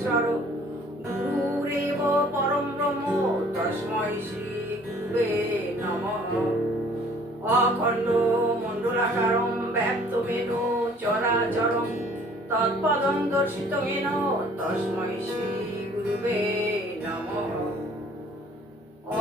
পরমেশ্বর গুরুরেব পরম ব্রহ্ম তস্মৈ শ্রী গুরুবে নমঃ। অখণ্ড মণ্ডলাকারম ব্যক্তমেন চরাচরম তৎপদম দর্শিতমেন তস্মৈ শ্রী গুরুবে নমঃ।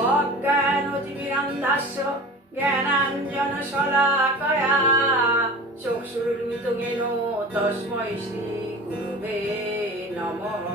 অজ্ঞানতিমিরান্ধাস্য জ্ঞানাঞ্জন শলাকয়া চক্ষুর্মিতমেন তস্মৈ শ্রী গুরুবে নমঃ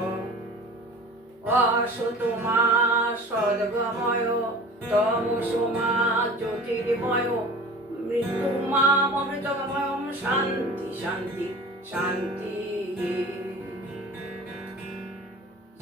অসতমা সদ্গময় তমসোমা জ্যোতির্ময় মৃত্যুমা অমৃতময় শান্তি শান্তি শান্তি।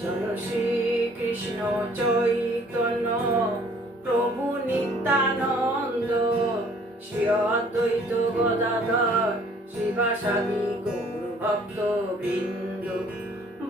জয় শ্রীকৃষ্ণ চৈতন্য, প্রভু নিত্যানন্দ, শ্রী অদ্বৈত গদাধর শিবাসাদি গৌর ভক্ত বৃন্দ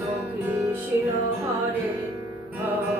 কৃষ্ণ কৃষ্ণ হরে হরে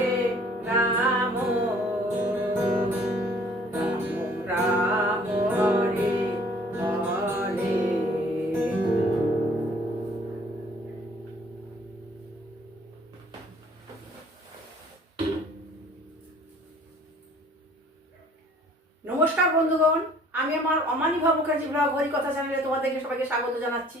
বন্ধুগণ, আমি আমার অমানিভা মুখার্জি ব্লগ হরি কথা চ্যানেলে তোমাদেরকে সবাইকে স্বাগত জানাচ্ছি।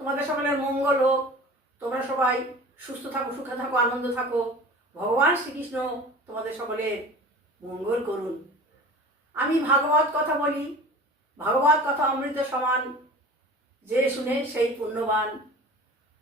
তোমাদের সকলের মঙ্গল হোক, তোমরা সবাই সুস্থ থাকো, সুখে থাকো, আনন্দ থাকো। ভগবান শ্রীকৃষ্ণ তোমাদের সকলের মঙ্গল করুন। আমি ভাগবত কথা বলি। ভাগবত কথা অমৃত সমান, যে শুনে সেই পুণ্যবান।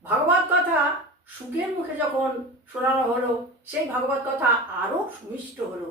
ভাগবত কথা সুখের মুখে যখন শোনানো হলো, সেই ভাগবত কথা আরও সুমিষ্ট হলো।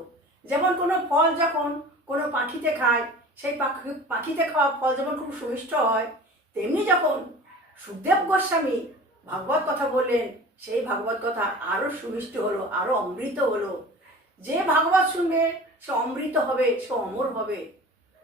যেমন কোনো ফল যখন কোনো পাখিতে খায়, সেই পাখি, পাখিতে খাওয়া ফল যেমন খুব সুমিষ্ট হয়, তেমনি যখন সুখদেব গোস্বামী ভাগবত কথা বললেন, সেই ভাগবত কথা আরও সুমিষ্ট হলো আরও অমৃত হলো। যে ভাগবত শুনবে, সে অমৃত হবে, সে অমর হবে।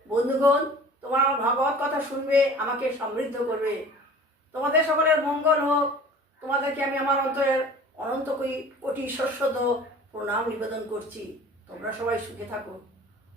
বন্ধুগণ, তোমার আমার ভাগবত কথা শুনবে, আমাকে সমৃদ্ধ করবে। তোমাদের সকলের মঙ্গল হোক। তোমাদেরকে আমি আমার অন্তরের অনন্ত কোটি- শস্যদ প্রণাম নিবেদন করছি। তোমরা সবাই সুখে থাকো।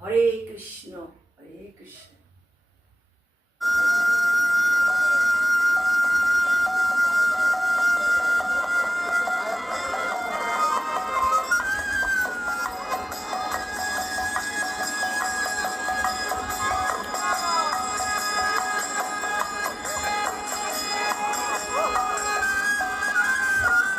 হরে কৃষ্ণ হরে কৃষ্ণ Hare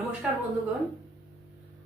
নমস্কার বন্ধুগণ।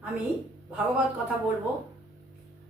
আমি ভাগবত কথা বলব।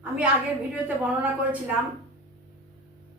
আমি আগের ভিডিওতে বর্ণনা করেছিলাম,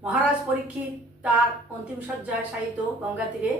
মহারাজ পরীক্ষিত তার অন্তিম সজ্জায় শায়িত গঙ্গা তীরে।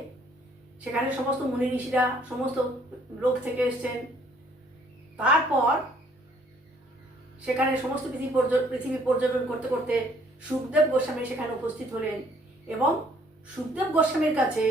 সেখানে সমস্ত মুনি ঋষিরা, সমস্ত লোক থেকে এসছেন। তারপর সেখানে সমস্ত পৃথিবী পৃথিবী পর্যটন করতে করতে সুখদেব গোস্বামী সেখানে উপস্থিত হলেন এবং সুখদেব গোস্বামীর কাছে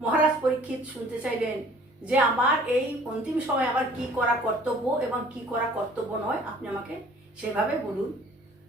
মহারাজ পরীক্ষিত শুনতে চাইলেন যে আমার এই অন্তিম সময় আমার কি করা কর্তব্য এবং কি করা কর্তব্য নয়, আপনি আমাকে সেভাবে বলুন।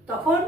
তখন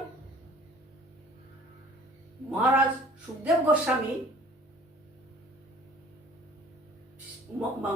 মহারাজ সুখদেব গোস্বামী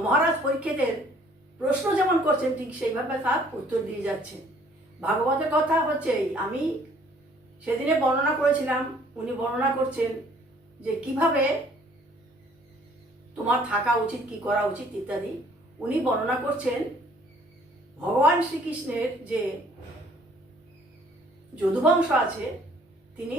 মহারাজ পরীক্ষিতের প্রশ্ন যেমন করছেন, ঠিক সেইভাবে তার উত্তর দিয়ে যাচ্ছে ভাগবতের কথা হচ্ছে আমি সেদিনে বর্ণনা করেছিলাম, উনি বর্ণনা করছেন যে কীভাবে তোমার থাকা উচিত, কি করা উচিত ইত্যাদি। উনি বর্ণনা করছেন ভগবান শ্রীকৃষ্ণের যে যদুবংশ আছে, তিনি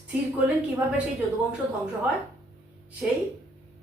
স্থির করলেন কীভাবে সেই যদুবংশ ধ্বংস হয়। সেই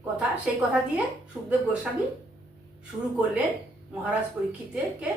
কথা সেই কথা দিয়ে সুখদেব গোস্বামী শুরু করলেন মহারাজ পরীক্ষিতকে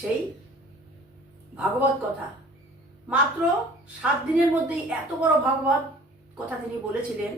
সেই ভাগবত কথা। মাত্র সাত দিনের মধ্যেই এত বড় ভাগবত কথা তিনি বলেছিলেন।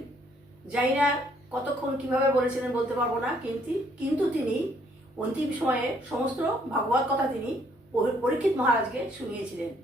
যাই না কতক্ষণ কীভাবে বলেছিলেন বলতে পারব না, কিন্তু কিন্তু তিনি অন্তিম সময়ে সমস্ত ভাগবত কথা তিনি পরি- পরীক্ষিত মহারাজকে শুনিয়েছিলেন।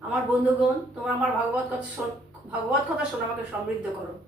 আমার বন্ধুগণ, তোমরা আমার ভাগবত কথা ভাগবত কথা শোনা, আমাকে সমৃদ্ধ করো।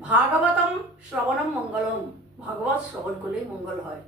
ভাগবতম শ্রবণম মঙ্গলম, ভাগবত শ্রবণ করলেই মঙ্গল হয়।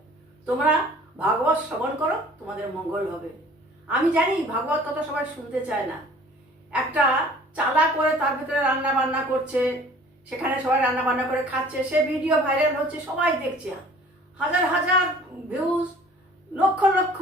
তোমরা ভাগবত শ্রবণ করো, তোমাদের মঙ্গল হবে। আমি জানি ভাগবত কথা সবাই শুনতে চায় না। একটা চালা করে তার ভিতরে রান্না বান্না করছে সেখানে সবাই রান্না বান্না করে খাচ্ছে, সে ভিডিও ভাইরাল হচ্ছে, সবাই দেখছে। হাজার হাজার ভিউজ লক্ষ লক্ষ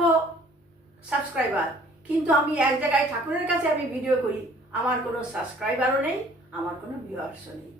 সাবস্ক্রাইবার কিন্তু আমি এক জায়গায় ঠাকুরের কাছে আমি ভিডিও করি, আমার কোনো সাবস্ক্রাইবারও নেই, আমার কোনো ভিউয়ার্সও নেই।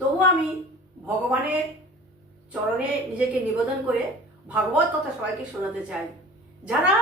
তবু আমি ভগবানের চরণে নিজেকে নিবেদন করে ভাগবত কথা সবাইকে শোনাতে চাই। যারা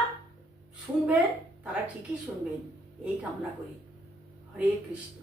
শুনবেন, তারা ঠিকই শুনবেন, এই কামনা করি। হরে কৃষ্ণ।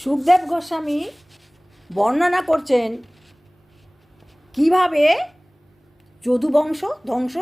সুখদেব গোস্বামী বর্ণনা করছেন কীভাবে যদুবংশ ধ্বংস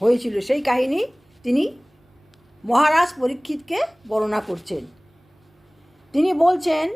হয়েছিল। সেই কাহিনী তিনি মহারাজ পরীক্ষিতকে বর্ণনা করছেন। তিনি বলছেন,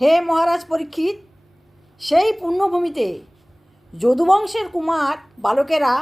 হে মহারাজ পরীক্ষিত, সেই পুণ্যভূমিতে যদুবংশের কুমার বালকেরা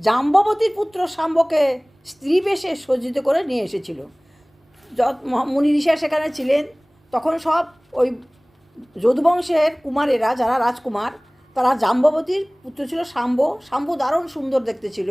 জাম্ববতীর পুত্র শাম্বকে স্ত্রী বেশে সজ্জিত করে নিয়ে এসেছিল। মুনি ঋষা সেখানে ছিলেন। তখন সব ওই যদুবংশের কুমারেরা, যারা রাজকুমার, তারা জাম্ববতীর পুত্র ছিল শাম্ব। শাম্ব দারুণ সুন্দর দেখতে ছিল।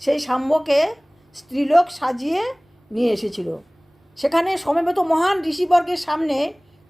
সেই শাম্বকে স্ত্রীলোক সাজিয়ে নিয়ে এসেছিল। সেখানে সমবেত মহান ঋষিবর্গের সামনে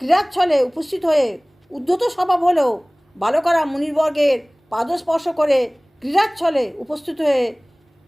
ক্রীড়াচ্ছলে উপস্থিত হয়ে উদ্ধত স্বভাব হলেও বালকরা মুনিবর্গের পাদস্পর্শ করে ক্রীড়াচ্ছলে উপস্থিত হয়ে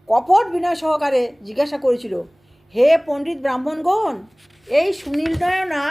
কপট বিনয় সহকারে জিজ্ঞাসা করেছিল, হে পণ্ডিত ব্রাহ্মণগণ, এই সুনীল নয়না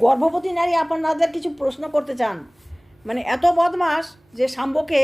গর্ভবতী নারী আপনাদের কিছু প্রশ্ন করতে চান? মানে এত বদমাস যে শাম্বকে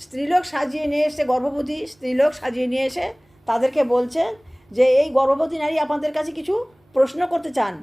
স্ত্রীলোক সাজিয়ে নিয়ে এসে, গর্ভবতী স্ত্রীলোক সাজিয়ে নিয়ে এসে তাদেরকে বলছে যে এই গর্ভবতী নারী আপনাদের কাছে কিছু প্রশ্ন করতে চান।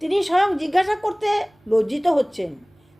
তিনি স্বয়ং জিজ্ঞাসা করতে লজ্জিত হচ্ছেন।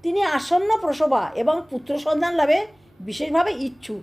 তিনি আসন্ন প্রসবা এবং পুত্র সন্তান লাভে বিশেষভাবে ইচ্ছুক।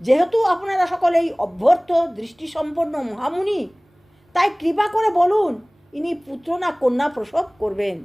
যেহেতু আপনারা সকলেই অভ্যর্থ, দৃষ্টিসম্পন্ন মহামুনি, তাই কৃপা করে বলুন ইনি পুত্র না কন্যা প্রসব করবেন।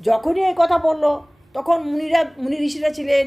যখনই এই কথা বলল, তখন মুনিরা, মুনি ঋষিরা ছিলেন,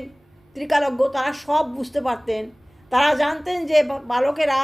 ত্রিকালজ্ঞ, তারা সব বুঝতে পারতেন। তারা জানতেন যে বালকেরা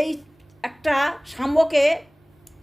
এই একটা সাম্যকে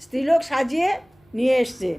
স্ত্রীলোক সাজিয়ে নিয়ে এসছে।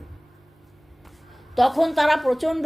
তখন তারা প্রচণ্ড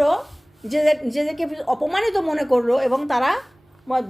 নিজেদের, নিজেদেরকে অপমানিত মনে করল এবং তারা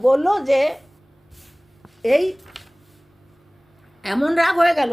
বলল যে এই এমন রাগ হয়ে গেল।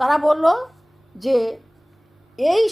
তারা বলল যে এই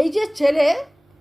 এই যে ছেলে,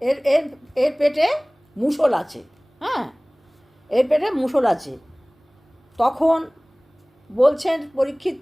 এর এর এর পেটে মুসল আছে হ্যাঁ? এর পেটে মুসল আছে। তখন বলছেন পরীক্ষিত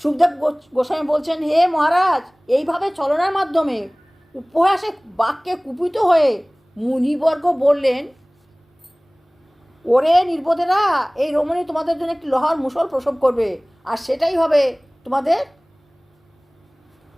সুখদেব গোস্বামী বলছেন, হে মহারাজ, এইভাবে চলনার মাধ্যমে উপহাসে বাক্যে কুপিত হয়ে মুনিবর্গ বললেন, ওরে নির্বোধেরা, এই রমণী তোমাদের জন্য একটি লোহার মুসল প্রসব করবে, আর সেটাই হবে তোমাদের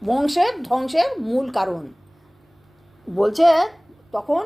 বংশের ধ্বংসের মূল কারণ। বলছে, তখন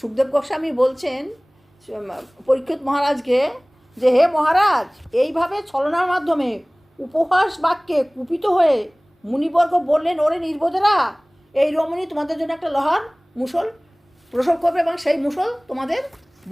সুখদেব গোস্বামী বলছেন পরীক্ষিত মহারাজকে যে, হে মহারাজ, এইভাবে ছলনার মাধ্যমে উপহাস বাক্যে কুপিত হয়ে মুনিবর্গ বললেন, ওরে নির্বোধেরা, এই রমণী তোমাদের জন্য একটা লোহার মুসল প্রসব করবে এবং সেই মুসল তোমাদের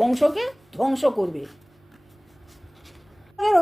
বংশকে ধ্বংস করবে।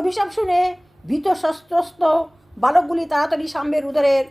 অভিশাপ শুনে ভীত সস্ত্রস্ত বালকগুলি তাড়াতাড়ি সাম্বের উদরের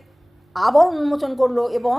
আবরণ উন্মোচন করল এবং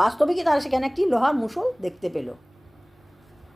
বাস্তবিকই তারা সেখানে একটি লোহার মুসল দেখতে পেল।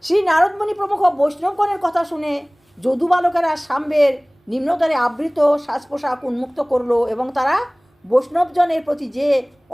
শ্রী নারদমণি প্রমুখ বৈষ্ণবগণের কথা শুনে যদু বালকেরা সাম্বের নিম্নতরে আবৃত সাজ পোশাক উন্মুক্ত করল এবং তারা বৈষ্ণবজনের প্রতি যে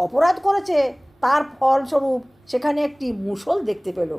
অপরাধ করেছে, তার ফলস্বরূপ সেখানে একটি মুসল দেখতে পেল,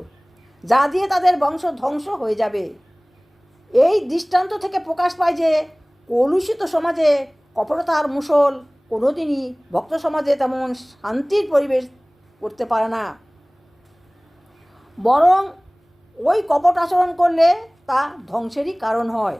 যা দিয়ে তাদের বংশ ধ্বংস হয়ে যাবে। এই দৃষ্টান্ত থেকে প্রকাশ পায় যে কলুষিত সমাজে কপটতার মুসল কোনোদিনই ভক্ত সমাজে তেমন শান্তির পরিবেশ করতে পারে না। বরং ওই কপট আচরণ করলে তা ধ্বংসেরই কারণ হয়।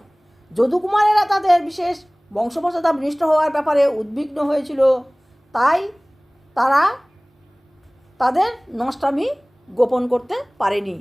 যদুকুমারেরা তাদের বিশেষ বংশমর্যাদা বিনষ্ট হওয়ার ব্যাপারে উদ্বিগ্ন হয়েছিল। তাই তারা তাদের নষ্টামি গোপন করতে পারেনি।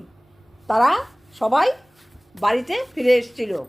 তারা সবাই বাড়িতে ফিরে এসেছিল।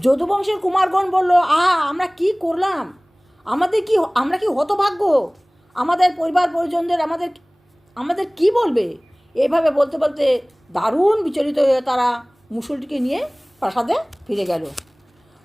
যদুবংশের কুমারগণ বলল, আহা, আমরা কি করলাম? আমাদের কি আমরা কি হতভাগ্য? আমাদের পরিবার পরিজনদের আমাদের আমাদের কি বলবে? এভাবে বলতে বলতে দারুণ বিচলিত হয়ে তারা মুসলটিকে নিয়ে প্রাসাদে ফিরে গেল।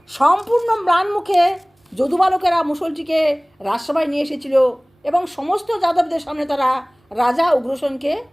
সম্পূর্ণ মুখে যদুবালকেরা মুসলটিকে রাজসভায় নিয়ে এসেছিল এবং সমস্ত যাদবদের সামনে তারা রাজা উগ্রসেনকে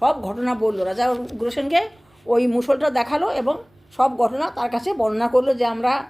সব ঘটনা বলল। রাজা উগ্রসেনকে ওই মুসলটা দেখাল এবং সব ঘটনা তার কাছে বর্ণনা করল যে আমরা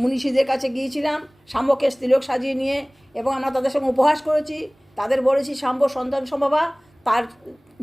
মুনিষীদের কাছে গিয়েছিলাম শাম্বকে স্ত্রীলোক সাজিয়ে নিয়ে এবং আমরা তাদের সঙ্গে উপহাস করেছি। তাদের বলেছি শাম্ব সন্তান সম্ভবা তার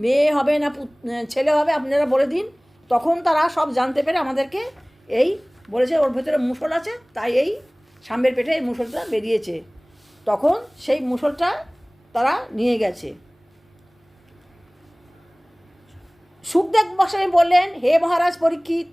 মেয়ে হবে না ছেলে হবে, আপনারা বলে দিন। তখন তারা সব জানতে পেরে আমাদেরকে এই বলেছে, ওর ভেতরে মুসল আছে, তাই এই সাম্বের পেটে এই মুসলটা বেরিয়েছে। তখন সেই মুসলটা তারা নিয়ে গেছে। সুখদেব বসাই বললেন, হে মহারাজ পরীক্ষিত,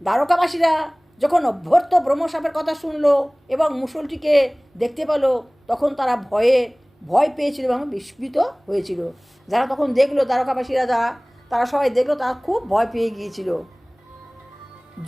দ্বারকাবাসীরা যখন অভ্যর্থ ব্রহ্মসাপের কথা শুনলো এবং মুসলটিকে দেখতে পেল, তখন তারা ভয়ে, ভয় পেয়েছিল এবং বিস্মিত হয়েছিল। যারা তখন দেখল, দ্বারকাবাসীরা যারা তারা সবাই দেখল, তারা খুব ভয় পেয়ে গিয়েছিল।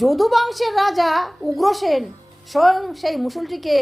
যদু বংশের রাজা উগ্রসেন স্বয়ং সেই মুসলটিকে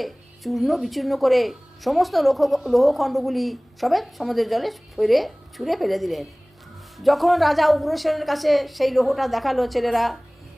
চূর্ণ বিচূর্ণ করে সমস্ত লোহ, লৌহখণ্ডগুলি সবে সমুদ্রের জলে ফেরে ছুঁড়ে ফেলে দিলেন। যখন রাজা উগ্রসেনের কাছে সেই লোহটা দেখাল ছেলেরা,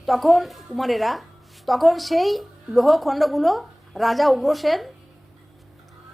তখন কুমারেরা তখন সেই লোহখণ্ডগুলো রাজা উগ্রসেন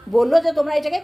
বলল যে তোমরা এটাকে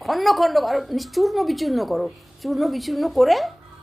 খণ্ড খণ্ড করো চূর্ণ বিচূর্ণ করো। চূর্ণ বিচূর্ণ করে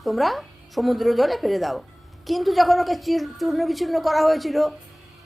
তোমরা সমুদ্র জলে ফেলে দাও। কিন্তু যখন ওকে চূর্ণ বিচূর্ণ করা হয়েছিল,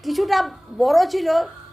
কিছুটা বড় ছিল,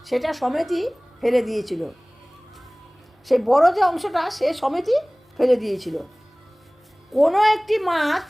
সেটা সমেতই ফেলে দিয়েছিল। সেই বড় যে অংশটা, সে সমেতই ফেলে দিয়েছিল। কোনো একটি মাছ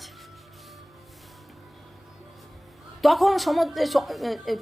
তখন সমুদ্রে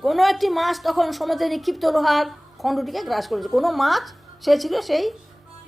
কোনো একটি মাছ তখন সমুদ্রে নিক্ষিপ্ত লোহার খণ্ডটিকে গ্রাস করেছে কোনো মাছ সে ছিল সেই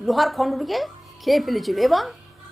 লোহার খণ্ডটিকে খেয়ে ফেলেছিল এবং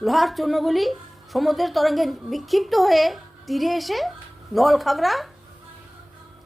লোহার চূর্ণগুলি সমুদ্রের তরঙ্গে বিক্ষিপ্ত হয়ে তীরে এসে নলখাগড়া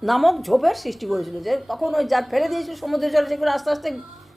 নামক ঝোপের সৃষ্টি করেছিল। যে তখন ওই যার ফেলে দিয়েছিল সমুদ্রের জলে যেগুলো আস্তে আস্তে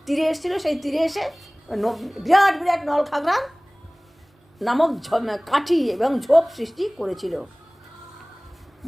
তীরে এসেছিল, সেই তীরে এসে বিরাট বিরাট নলখাগড়ার নামক কাঠি এবং ঝোপ সৃষ্টি করেছিল।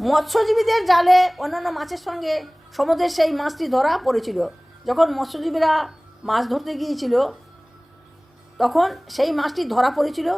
মৎস্যজীবীদের জালে অন্যান্য মাছের সঙ্গে সমুদ্রের সেই মাছটি ধরা পড়েছিল। যখন মৎস্যজীবীরা মাছ ধরতে গিয়েছিল, তখন সেই মাছটি ধরা পড়েছিল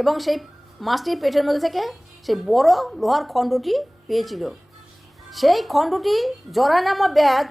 এবং সেই মাছটির পেটের মধ্যে থেকে সেই বড় লোহার খণ্ডটি পেয়েছিল। সেই খণ্ডটি জরা নামা ব্যাগ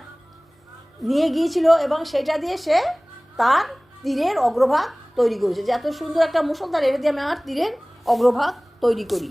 নিয়ে গিয়েছিল এবং সেটা দিয়ে সে তার তীরের অগ্রভাগ তৈরি করেছে। যে এত সুন্দর একটা মুসলধার এটা দিয়ে আমি আমার তীরের অগ্রভাগ তৈরি করি।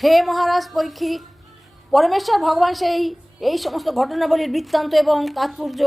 হে মহারাজ পরীক্ষিত পরমেশ্বর ভগবান সেই, এই সমস্ত ঘটনাবলীর বৃত্তান্ত এবং তাৎপর্য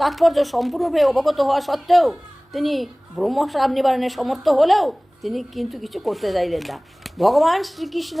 তাৎপর্য সম্পূর্ণরূপে অবগত হওয়া সত্ত্বেও তিনি ব্রহ্মশ্রাব নিবারণে সমর্থ হলেও তিনি কিন্তু কিছু করতে চাইলেন না। ভগবান শ্রীকৃষ্ণ,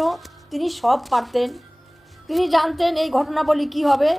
তিনি সব পারতেন। তিনি জানতেন এই ঘটনাবলী কী হবে।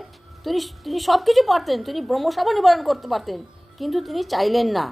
তিনি তিনি সব কিছু পারতেন। তিনি ব্রহ্মসাব নিবারণ করতে পারতেন, কিন্তু তিনি চাইলেন না।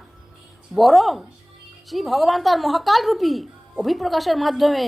বরং শ্রী ভগবান তার মহাকালরূপী অভিপ্রকাশের মাধ্যমে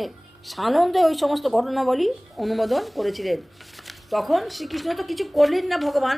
সানন্দে ওই সমস্ত ঘটনাবলী অনুমোদন করেছিলেন। তখন শ্রীকৃষ্ণ তো কিছু করলেন না ভগবান,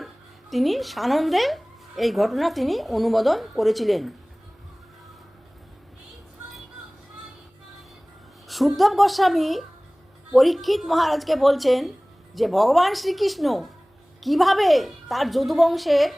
তিনি সানন্দে এই ঘটনা তিনি অনুমোদন করেছিলেন। সুখদেব গোস্বামী পরীক্ষিত মহারাজকে বলছেন যে, ভগবান শ্রীকৃষ্ণ কীভাবে তার যদুবংশের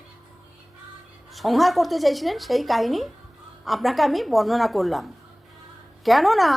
সংহার করতে চাইছিলেন সেই কাহিনী আপনাকে আমি বর্ণনা করলাম। কেননা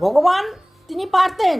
ভগবান, তিনি পারতেন।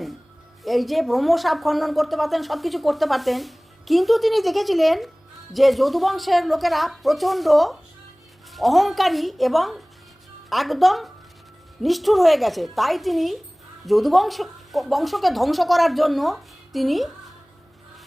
এই যে ব্রহ্মসাপ খণ্ডন করতে পারতেন সব কিছু করতে পারতেন। কিন্তু তিনি দেখেছিলেন যে যদুবংশের লোকেরা প্রচণ্ড অহংকারী এবং একদম নিষ্ঠুর হয়ে গেছে। তাই তিনি যদুবংশ, বংশকে ধ্বংস করার জন্য তিনি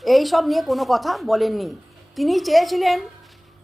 এই সব নিয়ে কোনো কথা বলেননি। তিনি চেয়েছিলেন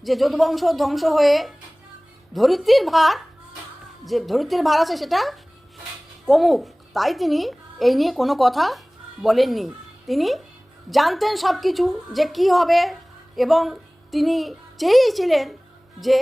যে যদুবংশ ধ্বংস হয়ে ধরিত্রীর ভার, যে ধরিত্রীর ভার আছে সেটা কমুক তাই তিনি এই নিয়ে কোনো কথা বলেননি। তিনি জানতেন সব কিছু যে কি হবে এবং তিনি চেয়েছিলেন যে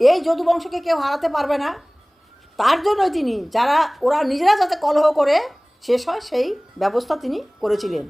এই যদুবংশকে কেউ হারাতে পারবে না। তার জন্যই তিনি যারা, ওরা নিজেরা যাতে কলহ করে শেষ হয় সেই ব্যবস্থা তিনি করেছিলেন।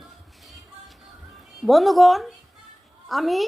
বন্ধুগণ, আমি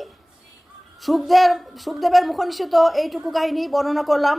সুখদেব সুখদেবের মুখনিসৃত এইটুকু কাহিনী বর্ণনা করলাম।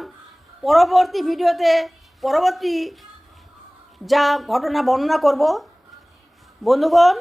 পরবর্তী ভিডিওতে পরবর্তী যা ঘটনা বর্ণনা করব, বন্ধুগণ,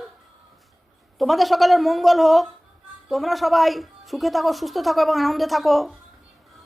তোমাদের সকালের মঙ্গল হোক। তোমরা সবাই সুখে থাকো, সুস্থ থাকো এবং আনন্দে থাকো।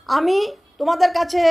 আমি তোমাদের কাছে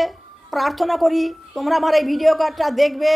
প্রার্থনা করি, তোমরা আমার এই ভিডিও কার্ডটা দেখবে,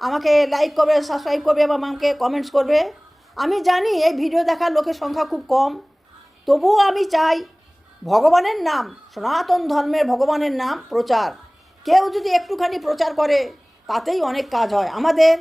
আমাকে লাইক করবে সাবস্ক্রাইব করবে এবং আমাকে কমেন্টস করবে। আমি জানি এই ভিডিও দেখার লোকের সংখ্যা খুব কম। তবুও আমি চাই ভগবানের নাম, সনাতন ধর্মের ভগবানের নাম প্রচার। কেউ যদি একটুখানি প্রচার করে, তাতেই অনেক কাজ হয়। আমাদের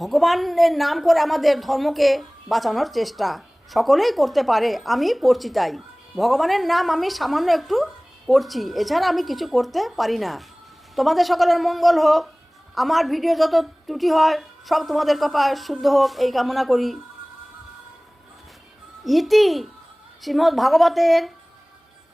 ভগবানের নাম করে আমাদের ধর্মকে বাঁচানোর চেষ্টা সকলেই করতে পারে, আমি করছি তাই। ভগবানের নাম আমি সামান্য একটু করছি, এছাড়া আমি কিছু করতে পারি না। তোমাদের সকলের মঙ্গল হোক, আমার ভিডিও যত ত্রুটি হয়, সব তোমাদের কপায় শুদ্ধ হোক, এই কামনা করি। ইতি শ্রীমদ্ ভাগবতের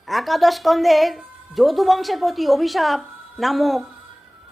একাদশ স্কন্ধের যদুবংশের প্রতি অভিশাপ নামক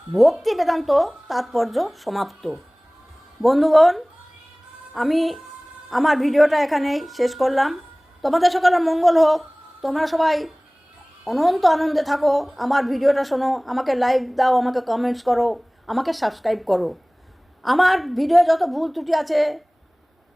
ভক্তি বেদান্ত তাৎপর্য সমাপ্ত। বন্ধুগণ, আমি আমার ভিডিওটা এখানেই শেষ করলাম। তোমাদের সকলের মঙ্গল হোক। তোমরা সবাই অনন্ত আনন্দে থাকো। আমার ভিডিওটা শোনো, আমাকে লাইক দাও, আমাকে কমেন্টস করো, আমাকে সাবস্ক্রাইব করো। আমার ভিডিও যত ভুল ত্রুটি আছে,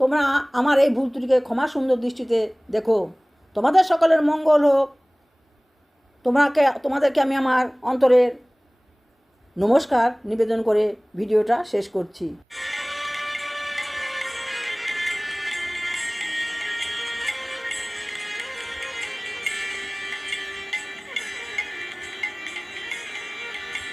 তোমরা আমার এই ভুল ত্রুটিকে ক্ষমা সুন্দর দৃষ্টিতে দেখো। তোমাদের সকলের মঙ্গল হোক। তোমাকে তোমাদেরকে আমি আমার অন্তরের নমস্কার নিবেদন করে ভিডিওটা শেষ করছি।